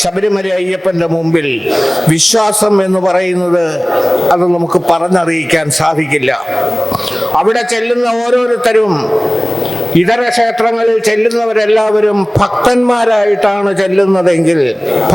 ശബരിമല അയ്യപ്പന്റെ മുമ്പിൽ വിശ്വാസം എന്ന് പറയുന്നത് അത് നമുക്ക് പറഞ്ഞറിയിക്കാൻ സാധിക്കില്ല. അവിടെ ചെല്ലുന്ന ഓരോരുത്തരും ഇതര ക്ഷേത്രങ്ങളിൽ ചെല്ലുന്നവരെല്ലാവരും ഭക്തന്മാരായിട്ടാണ് ചെല്ലുന്നതെങ്കിൽ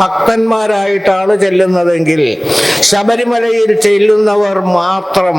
ഭക്തന്മാരായിട്ടാണ് ചെല്ലുന്നതെങ്കിൽ ശബരിമലയിൽ ചെല്ലുന്നവർ മാത്രം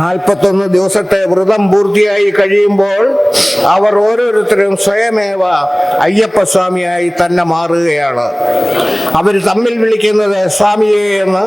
നാൽപ്പത്തൊന്ന് ദിവസത്തെ വ്രതം പൂർത്തിയായി കഴിയുമ്പോൾ അവർ ഓരോരുത്തരും സ്വയമേവ അയ്യപ്പ സ്വാമിയായി തന്നെ മാറുകയാണ്. അവർ തമ്മിൽ വിളിക്കുന്നത് സ്വാമിയെ എന്ന്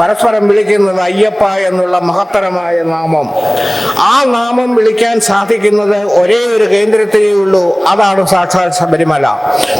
പരസ്പരം വിളിക്കുന്നത് അയ്യപ്പ എന്നുള്ള മഹത്തരമായ നാമം. ആ നാമം വിളിക്കാൻ സാധിക്കുന്നത് ഒരേ ഒരു കേന്ദ്രത്തിലേ ഉള്ളൂ. അതാണ് സാക്ഷാൽ ശബരിമല.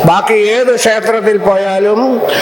ബാക്കി ഏത് ക്ഷേത്രത്തിൽ പോയാലും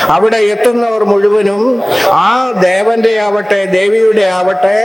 അവിടെ എത്തുന്നവർ മുഴുവനും ആ ദേവന്റെ ആവട്ടെ ദേവിയുടെ ആവട്ടെ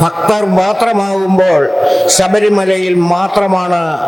ഭക്തർ മാത്രമാകുമ്പോൾ ശബരിമലയിൽ മാത്രമാണ്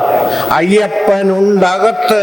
അയ്യപ്പൻ ഉണ്ടകത്ത്.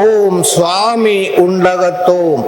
ഓം സ്വാമി ഉണ്ടകത്തോം.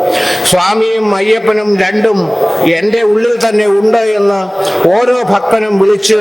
സ്വാമിയും അയ്യപ്പനും രണ്ടും എന്റെ ഉള്ളിൽ തന്നെ ഉണ്ട് എന്ന് ഓരോ ഭക്തനും വിളിച്ച്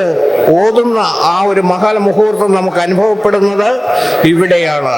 ഓതുന്ന ആ ഒരു മഹാ മുഹൂർത്തം നമുക്ക് അനുഭവപ്പെടുന്നത് ഇവിടെയാണ്.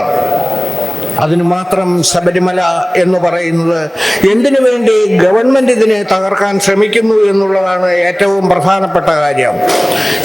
അതിന് മാത്രം ശബരിമല എന്ന് പറയുന്നത് എന്തിനു വേണ്ടി ഗവൺമെന്റ് ഇതിനെ തകർക്കാൻ ശ്രമിക്കുന്നു എന്നുള്ളതാണ് ഏറ്റവും പ്രധാനപ്പെട്ട കാര്യം.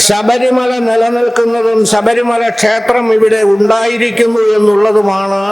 ശബരിമല നിലനിൽക്കുന്നതും ശബരിമല ക്ഷേത്രം ഇവിടെ ഉണ്ടായിരിക്കുന്നു എന്നുള്ളതുമാണ്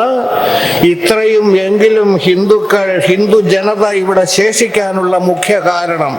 ഇത്രയും എങ്കിലും ഹിന്ദുക്കൾ ഹിന്ദു ജനത ഇവിടെ ശേഷിക്കാനുള്ള മുഖ്യ കാരണം.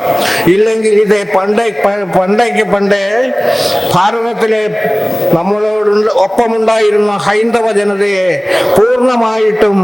ഇല്ലെങ്കിൽ ഇത് പണ്ടേ പണ്ടേക്ക് പണ്ടേ ഭാരതത്തിലെ നമ്മളോട് ഒപ്പമുണ്ടായിരുന്ന ഹൈന്ദവ ജനതയെ പൂർണമായിട്ടും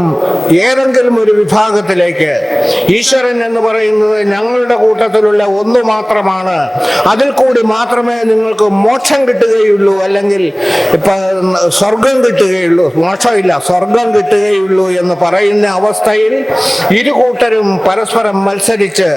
ഏതെങ്കിലും ഒരു വിഭാഗത്തിലേക്ക് ഈശ്വരൻ എന്ന് പറയുന്നത് ഞങ്ങളുടെ കൂട്ടത്തിലുള്ള ഒന്ന് മാത്രമാണ്. അതിൽ കൂടി മാത്രമേ നിങ്ങൾക്ക് മോക്ഷം കിട്ടുകയുള്ളൂ അല്ലെങ്കിൽ ഇപ്പൊ സ്വർഗം കിട്ടുകയുള്ളൂ. മോക്ഷമില്ല സ്വർഗം കിട്ടുകയുള്ളൂ എന്ന് പറയുന്ന അവസ്ഥയിൽ ഇരു കൂട്ടരും പരസ്പരം മത്സരിച്ച്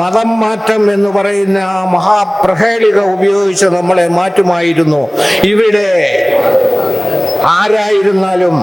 മതം മാറ്റം എന്ന് പറയുന്ന ആ മഹാപ്രഹേളിക ഉപയോഗിച്ച് നമ്മളെ മാറ്റുമായിരുന്നു. ഇവിടെ ആരായിരുന്നാലും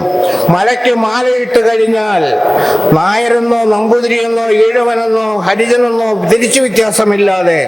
മലയ്ക്ക് മാലയിട്ട് കഴിഞ്ഞാൽ നായരെന്നോ നമ്പൂതിരിയെന്നോ ഈഴവനെന്നോ ഹരിജനെന്നോ തിരിച്ചു വ്യത്യാസമില്ലാതെ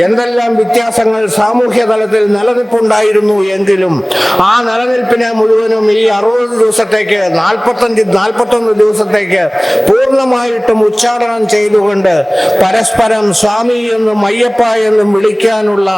എന്തെല്ലാം വ്യത്യാസങ്ങൾ സാമൂഹ്യ തലത്തിൽ നിലനിൽപ്പുണ്ടായിരുന്നു എങ്കിലും ആ നിലനിൽപ്പിനെ മുഴുവനും ഈ അറുപത് ദിവസത്തേക്ക് നാൽപ്പത്തഞ്ച് നാൽപ്പത്തൊന്ന് ദിവസത്തേക്ക് പൂർണമായിട്ടും ഉച്ചാരണം ചെയ്തുകൊണ്ട് പരസ്പരം സ്വാമി എന്നും അയ്യപ്പ എന്നും വിളിക്കാനുള്ള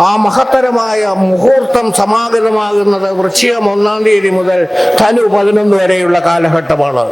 ആ മഹത്തരമായ മുഹൂർത്തം സമാഗതമാകുന്നത് വൃശ്ചികം ഒന്നാം തീയതി മുതൽ ധനു പതിനൊന്ന് വരെയുള്ള കാലഘട്ടമാണ്.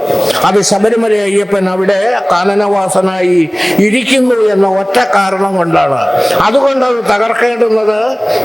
അത് ശബരിമല അയ്യപ്പൻ അവിടെ കാനനവാസനായി ഇരിക്കുന്നു എന്ന ഒറ്റ കാരണം കൊണ്ടാണ്. അതുകൊണ്ട് അത് തകർക്കേണ്ടുന്നത്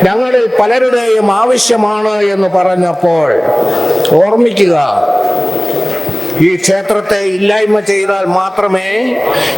ഞങ്ങളിൽ പലരുടെയും ആവശ്യമാണ് എന്ന് പറഞ്ഞപ്പോൾ ഓർമ്മിക്കുക ഈ ക്ഷേത്രത്തെ ഇല്ലായ്മ ചെയ്താൽ മാത്രമേ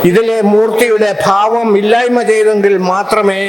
ഇതിലെ മൂർത്തിയുടെ ഭാവം ഇല്ലായ്മ ചെയ്തെങ്കിൽ മാത്രമേ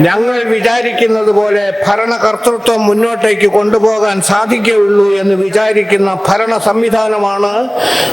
ഞങ്ങൾ വിചാരിക്കുന്നത് പോലെ ഭരണകർത്തൃത്വം മുന്നോട്ടേക്ക് കൊണ്ടുപോകാൻ സാധിക്കുകയുള്ളൂ എന്ന് വിചാരിക്കുന്ന ഭരണ സംവിധാനമാണ്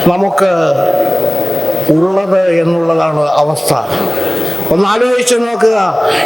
നമുക്ക് ഉള്ളത് എന്നുള്ളതാണ് അവസ്ഥ. ഒന്ന് ആലോചിച്ച് നോക്കുക.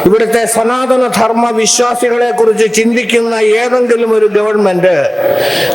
ഇവിടുത്തെ സനാതന ധർമ്മ വിശ്വാസികളെ കുറിച്ച് ചിന്തിക്കുന്ന ഏതെങ്കിലും ഒരു ഗവൺമെന്റ്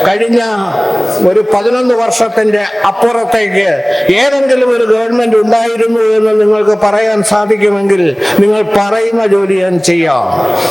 കഴിഞ്ഞ ഒരു പതിനൊന്ന് വർഷത്തിന്റെ അപ്പുറത്തേക്ക് ഏതെങ്കിലും ഒരു ഗവൺമെന്റ് ഉണ്ടായിരുന്നു എന്ന് നിങ്ങൾക്ക് പറയാൻ സാധിക്കുമെങ്കിൽ നിങ്ങൾ പറയുന്ന ജോലി ഞാൻ ചെയ്യാം.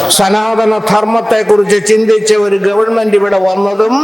സനാതന ധർമ്മത്തെ കുറിച്ച് ചിന്തിച്ച ഒരു ഗവൺമെന്റ് ഇവിടെ വന്നതും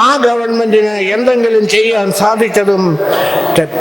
ആ ഗവൺമെന്റിന് എന്തെങ്കിലും ചെയ്യാൻ സാധിച്ചതും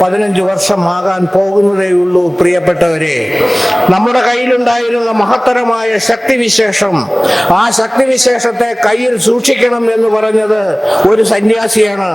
പതിനഞ്ചു വർഷമാകാൻ പോകുന്നതേ ഉള്ളൂ പ്രിയപ്പെട്ടവരെ. നമ്മുടെ കയ്യിലുണ്ടായിരുന്ന മഹത്തരമായ ശക്തിവിശേഷം ആ ശക്തിവിശേഷത്തെ കയ്യിൽ സൂക്ഷിക്കണം എന്ന് പറഞ്ഞത് ഒരു സന്യാസിയാണ്.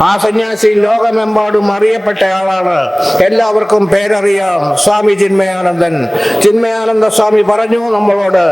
ആ സന്യാസി ലോകമെമ്പാടും അറിയപ്പെട്ട ആളാണ്. എല്ലാവർക്കും പേരറിയാം സ്വാമി ചിന്മയാനന്ദൻ. ചിന്മയാനന്ദ സ്വാമി പറഞ്ഞു നമ്മളോട്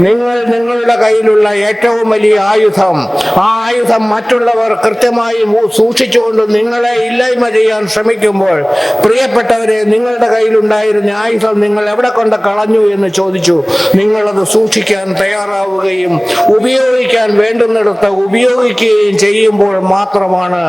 നിങ്ങൾ നിങ്ങളുടെ കയ്യിലുള്ള ഏറ്റവും വലിയ ആയുധം ആ ആയുധം മറ്റുള്ളവർ കൃത്യമായി സൂക്ഷിച്ചുകൊണ്ട് നിങ്ങളെ ഇല്ലായ്മ ചെയ്യാൻ ശ്രമിക്കുമ്പോൾ പ്രിയപ്പെട്ടവരെ നിങ്ങളുടെ കയ്യിലുണ്ടായിരുന്ന ആയുധം നിങ്ങൾ എവിടെ കൊണ്ട് കളഞ്ഞു എന്ന് ചോദിച്ചു. നിങ്ങളത് സൂക്ഷിക്കാൻ തയ്യാറാവുകയും ഉപയോഗിക്കാൻ വേണ്ടുന്നിടത്ത് ഉപയോഗിക്കുകയും ചെയ്യുമ്പോൾ മാത്രമാണ്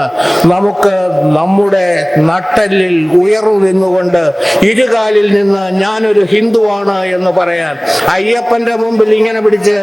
നമുക്ക് നമ്മുടെ നട്ടലിൽ ഉയർന്നു നിന്നുകൊണ്ട് ഇരുകാലിൽ നിന്ന് ഞാനൊരു ഹിന്ദുവാണ് എന്ന് പറയാൻ. അയ്യപ്പന്റെ മുമ്പിൽ ഇങ്ങനെ പിടിച്ച്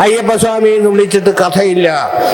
അയ്യപ്പസ്വാമി എന്ന് വിളിച്ചിട്ട് കഥയില്ല.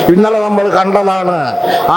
ഇന്നലെ നമ്മൾ കണ്ടതാണ്.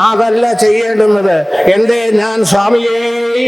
അതല്ല ചെയ്യേണ്ടുന്നത്. എന്തേ ഞാൻ സ്വാമിയേ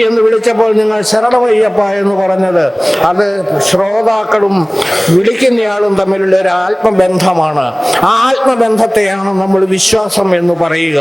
എന്ന് വിളിച്ചപ്പോൾ നിങ്ങൾ ശരണമയ്യപ്പ എന്ന് പറഞ്ഞത്. അത് ശ്രോതാക്കളും വിളിക്കുന്നയാളും തമ്മിലുള്ള ഒരു ആത്മബന്ധമാണ്. ആ ആത്മബന്ധത്തെയാണ് നമ്മൾ വിശ്വാസം എന്ന് പറയുക.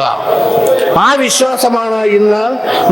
ആ വിശ്വാസമാണ് ഇന്ന്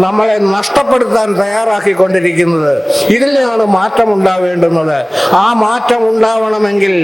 നമ്മളെ നഷ്ടപ്പെടുത്താൻ തയ്യാറാക്കിക്കൊണ്ടിരിക്കുന്നത്. ഇതിലാണ് മാറ്റം ഉണ്ടാവേണ്ടുന്നത് ആ മാറ്റം ഉണ്ടാവണമെങ്കിൽ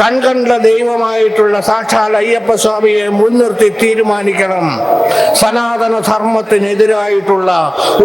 കൺകണ്ട ദൈവമായിട്ടുള്ള സാക്ഷാൽ അയ്യപ്പ സ്വാമിയെ മുൻനിർത്തി തീരുമാനിക്കണം. സനാതന ധർമ്മത്തിനെതിരായിട്ടുള്ള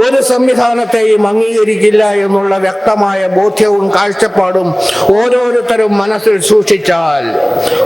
ഒരു സംവിധാനത്തെയും അംഗീകരിക്കില്ല എന്നുള്ള വ്യക്തമായ ബോധ്യവും കാഴ്ചപ്പാടും ഓരോരുത്തരും മനസ്സിൽ സൂക്ഷിച്ചാൽ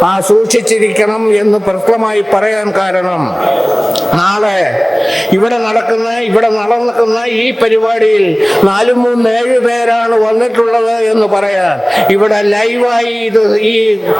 ആ സൂക്ഷിച്ചിരിക്കണം എന്ന് പ്രത്യമായി പറയാൻ കാരണം നാളെ ഇവിടെ നടക്കുന്ന ഇവിടെ നടക്കുന്ന ഈ പരിപാടിയിൽ നാലും മൂന്ന് ഏഴ് പേരാണ് വന്നിട്ടുള്ളത് എന്ന് പറയാൻ. ഇവിടെ ലൈവായി ഇത് ഈ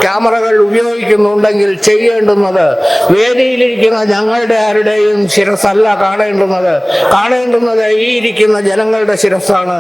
ക്യാമറകൾ ഉപയോഗിക്കുന്നുണ്ടെങ്കിൽ ചെയ്യേണ്ടുന്നത് വേദിയിലിരിക്കുന്ന ഞങ്ങളുടെ ആരുടെയും ശിരസല്ല കാണേണ്ടുന്നത്. കാണേണ്ടുന്നത് ഈ ഇരിക്കുന്ന ജനങ്ങളുടെ ശിരസാണ്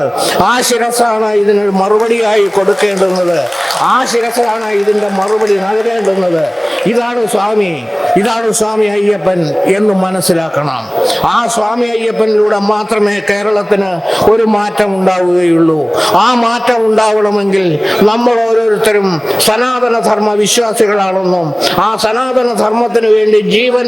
ആ ശിരസാണ് ഇതിന് മറുപടിയായി കൊടുക്കേണ്ടുന്നത്. ആ ശിരസാണ് ഇതിന്റെ മറുപടി നൽകേണ്ടുന്നത്. ഇതാണ് സ്വാമി. ഇതാണ് സ്വാമി അയ്യപ്പൻ എന്ന് മനസ്സിലാക്കണം. ആ സ്വാമി അയ്യപ്പനിലൂടെ മാത്രമേ കേരളത്തിന് ഒരു മാറ്റം ഉണ്ടാവുകയുള്ളൂ. ആ മാറ്റം ഉണ്ടാവണമെങ്കിൽ നമ്മൾ ഓരോരുത്തരും സനാതന ധർമ്മ വിശ്വാസികളാണെന്നും ആ സനാതന ധർമ്മത്തിന് വേണ്ടി ജീവൻ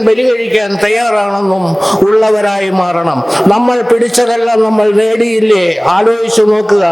ബലികഴിക്കാൻ തയ്യാറാണെന്നും ഉള്ളവരായി മാറണം. നമ്മൾ പിടിച്ചതെല്ലാം നമ്മൾ നേടിയില്ലേ? ആലോചിച്ചു നോക്കുക.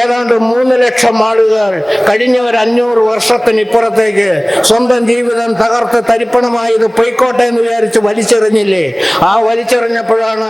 ഏതാണ്ട് മൂന്ന് ലക്ഷം ആളുകൾ കഴിഞ്ഞ ഒരു അഞ്ഞൂറ് വർഷത്തിന് ഇപ്പുറത്തേക്ക് സ്വന്തം ജീവിതം തകർത്ത് തരിപ്പണമായത് പൊയ്ക്കോട്ടെ എന്ന് വിചാരിച്ച് വലിച്ചെറിഞ്ഞില്ലേ? ആ വലിച്ചെറിഞ്ഞപ്പോഴാണ്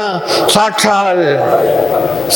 സാക്ഷാൽ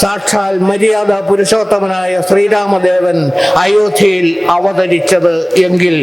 സാക്ഷാൽ മര്യാദ പുരുഷോത്തമനായ ശ്രീരാമദേവൻ അയോധ്യയിൽ അവതരിച്ചത് എങ്കിൽ.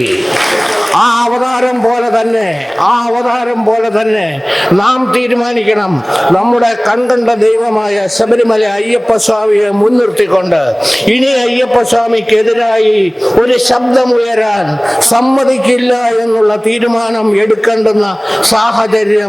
ആ അവതാരം പോലെ തന്നെ ആ അവതാരം പോലെ തന്നെ നാം തീരുമാനിക്കണം. നമ്മുടെ കണ്ടണ്ട ദൈവമായ ശബരിമല അയ്യപ്പ സ്വാമിയെ മുൻനിർത്തിക്കൊണ്ട് ഇനി അയ്യപ്പ സ്വാമിക്കെതിരായി ഒരു ശബ്ദമുയരാൻ സമ്മതിക്കില്ല എന്നുള്ള തീരുമാനം എടുക്കേണ്ടുന്ന സാഹചര്യം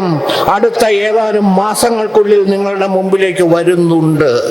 അടുത്ത ഏതാനും മാസങ്ങൾക്കുള്ളിൽ നിങ്ങളുടെ മുമ്പിലേക്ക് വരുന്നുണ്ട്.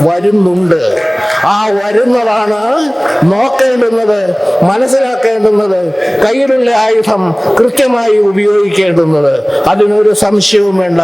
വരുന്നുണ്ട്. ആ വരുന്നതാണ് നോക്കേണ്ടുന്നത് മനസ്സിലാക്കേണ്ടുന്നത് കയ്യിലുള്ള ആയുധം കൃത്യമായി ഉപയോഗിക്കേണ്ടുന്നത്. അതിനൊരു സംശയവും വേണ്ട.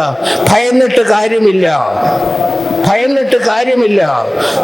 ഭയന്നിട്ട് കാര്യമില്ല. ഭയന്നിട്ട് കാര്യമില്ല.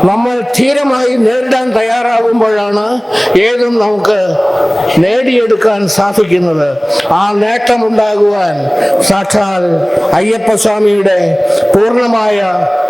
നമ്മൾ ധീരമായി നേരിടാൻ തയ്യാറാകുമ്പോഴാണ് ഏതും നമുക്ക് നേടിയെടുക്കാൻ സാധിക്കുന്നത്. ആ നേട്ടമുണ്ടാകുവാൻ സാക്ഷാൽ അയ്യപ്പസ്വാമിയുടെ പൂർണമായ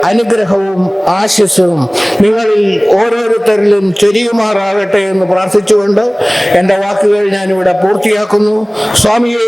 അനുഗ്രഹവും ആശസ്സും നിങ്ങളിൽ ഓരോരുത്തരിലും ചൊരിയുമാറാകട്ടെ എന്ന് പ്രാർത്ഥിച്ചുകൊണ്ട് എന്റെ വാക്കുകൾ ഞാനിവിടെ പൂർത്തിയാക്കുന്നു. സ്വാമിയേ